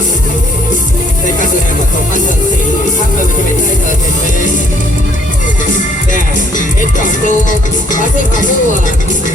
ในการดูแลผสมพันธุ์เกิดสิ่งถ้าเกิดจะเป็นได้เกิดเป็นเองแต่เอ็ดกับโกมาซึ่งความ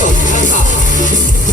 走底看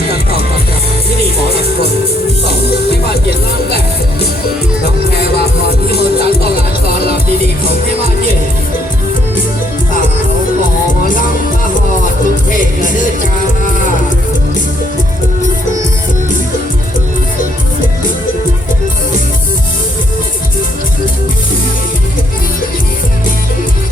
Yeah.